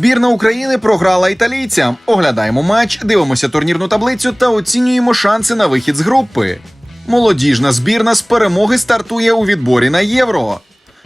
Збірна України програла італійцям. Оглядаємо матч, дивимося турнірну таблицю та оцінюємо шанси на вихід з групи. Молодіжна збірна з перемоги стартує у відборі на євро.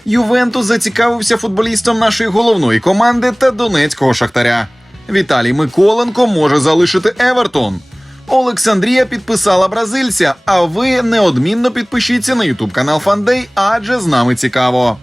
Ювентус зацікавився футболістом нашої головної команди та донецького шахтаря. Віталій Миколенко може залишити Евертон. Олександрія підписала бразильця. А ви неодмінно підпишіться на ютуб канал Фандей, адже з нами цікаво.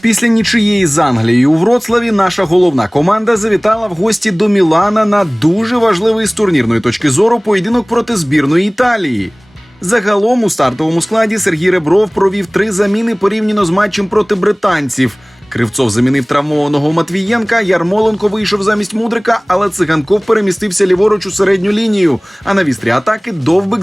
Після нічиєї з Англією у Вроцлаві наша головна команда завітала в гості до Мілана на дуже важливий з турнірної точки зору поєдинок проти збірної Італії. Загалом у стартовому складі Сергій Ребров провів три заміни порівняно з матчем проти британців. Кривцов замінив травмованого Матвієнка, Ярмоленко вийшов замість Мудрика, але циганков перемістився ліворуч у середню лінію. А на вістрі атаки Довбик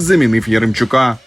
замінив Яремчука.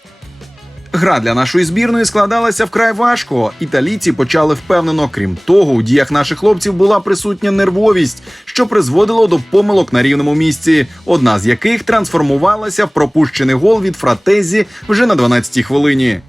Гра для нашої збірної складалася вкрай важко. Італійці почали впевнено. Крім того, у діях наших хлопців була присутня нервовість, що призводило до помилок на рівному місці. Одна з яких трансформувалася в пропущений гол від Фратезі вже на 12-й хвилині.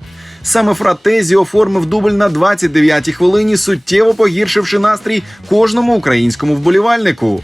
Саме Фратезі оформив дубль на 29-й хвилині, суттєво погіршивши настрій кожному українському вболівальнику.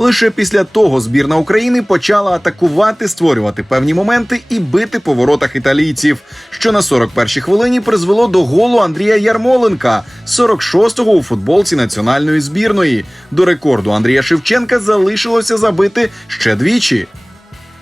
Лише після того збірна України почала атакувати, створювати певні моменти і бити по воротах італійців, що на 41-й хвилині призвело до голу Андрія Ярмоленка, 46-го у футболці національної збірної. До рекорду Андрія Шевченка залишилося забити ще двічі.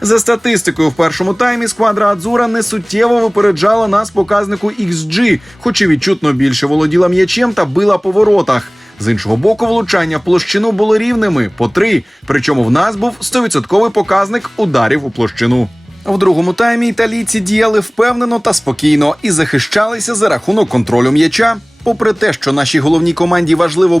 За статистикою, в першому таймі сквадра Адзура не суттєво випереджала нас показнику XG, хоч і відчутно більше володіла м'ячем та била по воротах. З іншого боку, влучання площину були рівними по три. Причому в нас був 100% показник ударів у площину. В другому таймі італійці діяли впевнено та спокійно і захищалися за рахунок контролю м'яча. Попри те, що нашій головній команді важливо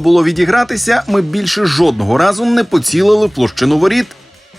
було відігратися, ми більше жодного разу не поцілили площину воріт.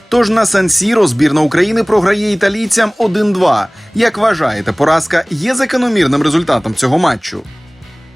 Тож на Сан-Сіро збірна України програє італійцям 1-2. Як вважаєте, поразка є закономірним результатом цього матчу?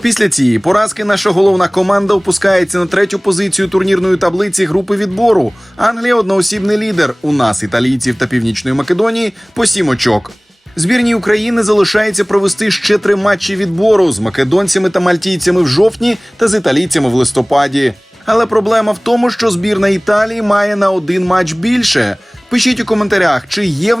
Після цієї поразки наша головна команда опускається на третю позицію турнірної таблиці групи відбору. Англія одноосібний лідер. У нас італійців та північної Македонії по сім очок. Збірній України залишається провести ще три матчі відбору з македонцями та мальтійцями в жовтні та з італійцями в листопаді. Але проблема в тому, що збірна Італії має на один матч більше. Пишіть у коментарях, чи є в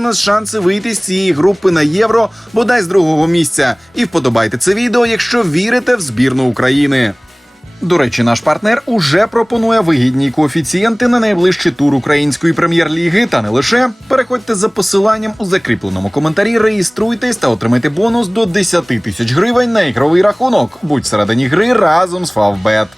нас шанси вийти з цієї групи на євро, бодай з другого місця. І вподобайте це відео, якщо вірите в збірну України. До речі, наш партнер уже пропонує вигідні коефіцієнти на найближчий тур української прем'єр-ліги. Та не лише переходьте за посиланням у закріпленому коментарі, реєструйтесь та отримайте бонус до 10 тисяч гривень на ігровий рахунок. Будь всередині гри разом з Фавбет.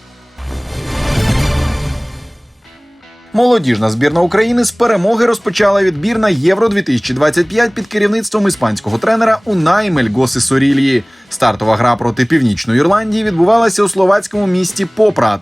Молодіжна збірна України з перемоги розпочала відбір на Євро 2025 під керівництвом іспанського тренера Унай Мельгоси Сорільї. Стартова гра проти північної Ірландії відбувалася у словацькому місті Попрат.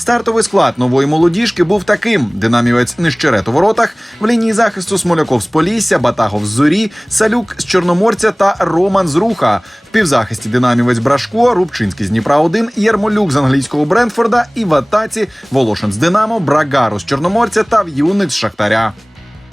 Стартовий склад нової молодіжки був таким: динамівець Нещерет у воротах, в лінії захисту Смоляков з Полісся, Батагов з Зорі, Салюк з Чорноморця та Роман з Руха. В півзахисті динамівець Брашко, Рубчинський з Дніпра 1 Єрмолюк з англійського Брентфорда і в атаці Волошин з Динамо, Брагару з Чорноморця та В'юник з Шахтаря.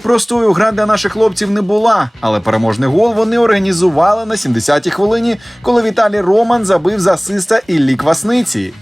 Простою гра для наших хлопців не була, але переможний гол вони організували на 70-й хвилині, коли Віталій Роман забив за асиста Іллі Квасниці.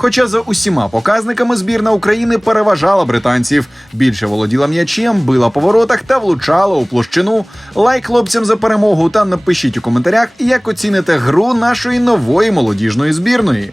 Хоча за усіма показниками збірна України переважала британців, більше володіла м'ячем, била по воротах та влучала у площину. Лайк хлопцям за перемогу та напишіть у коментарях, як оціните гру нашої нової молодіжної збірної.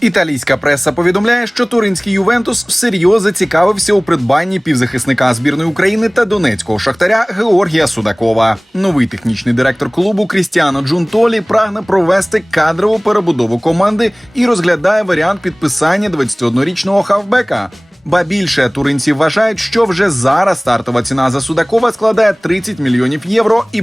Італійська преса повідомляє, що туринський Ювентус всерйоз зацікавився у придбанні півзахисника збірної України та донецького шахтаря Георгія Судакова. Новий технічний директор клубу Крістіано Джунтолі прагне провести кадрову перебудову команди і розглядає варіант підписання 21-річного хавбека. Ба більше туринці вважають, що вже зараз стартова ціна за Судакова складає 30 мільйонів євро і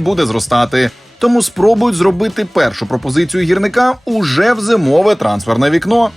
буде зростати. Тому спробують зробити першу пропозицію гірника уже в зимове трансферне вікно.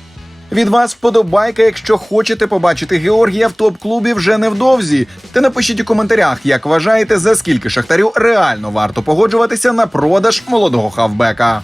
Від вас вподобайка, якщо хочете побачити Георгія в топ-клубі вже невдовзі. Та напишіть у коментарях, як вважаєте, за скільки шахтарю реально варто погоджуватися на продаж молодого хавбека.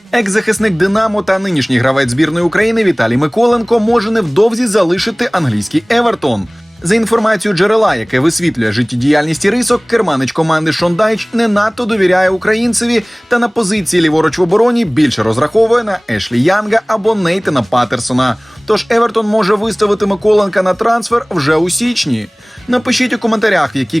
Екс-захисник Динамо та нинішній гравець збірної України Віталій Миколенко може невдовзі залишити англійський Евертон. За інформацією джерела, яке висвітлює життєдіяльність рисок, керманич команди Шондайч не надто довіряє українцеві та на позиції ліворуч в обороні більше розраховує на Ешлі Янга або Нейтана Патерсона. Тож Евертон може виставити Миколенка на трансфер вже у січні. Напишіть у коментарях, в якій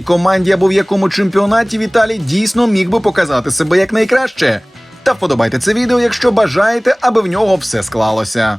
команді або в якому чемпіонаті Віталій дійсно міг би показати себе як найкраще. Та вподобайте це відео, якщо бажаєте, аби в нього все склалося.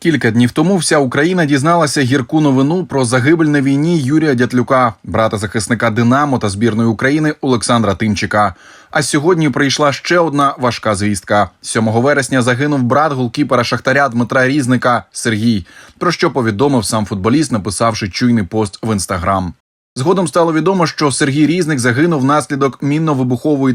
Кілька днів тому вся Україна дізналася гірку новину про загибель на війні Юрія Дятлюка, брата захисника Динамо та збірної України Олександра Тимчика. А сьогодні прийшла ще одна важка звістка: 7 вересня загинув брат голкіпера Шахтаря Дмитра Різника Сергій. Про що повідомив сам футболіст, написавши чуйний пост в інстаграм. Згодом стало відомо, що Сергій Різник загинув внаслідок мінно-вибухової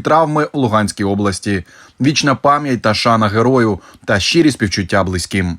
травми у Луганській області. Вічна пам'ять та шана герою та щирі співчуття близьким.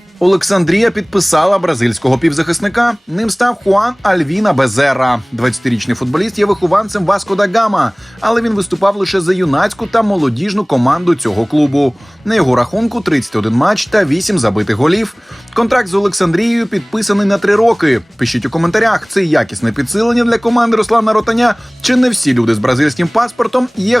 Олександрія підписала бразильського півзахисника. Ним став Хуан Альвіна Безера. 20-річний футболіст є вихованцем Васко да Гама, але він виступав лише за юнацьку та молодіжну команду цього клубу. На його рахунку 31 матч та 8 забитих голів. Контракт з Олександрією підписаний на три роки. Пишіть у коментарях, це якісне підсилення для команди Руслана Ротаня. Чи не всі люди з бразильським паспортом є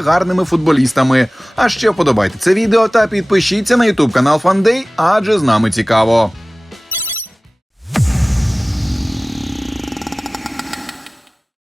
гарними футболістами? А ще вподобайте це відео та підпишіться на ютуб канал Фандей, адже з нами цікаво. 고마워.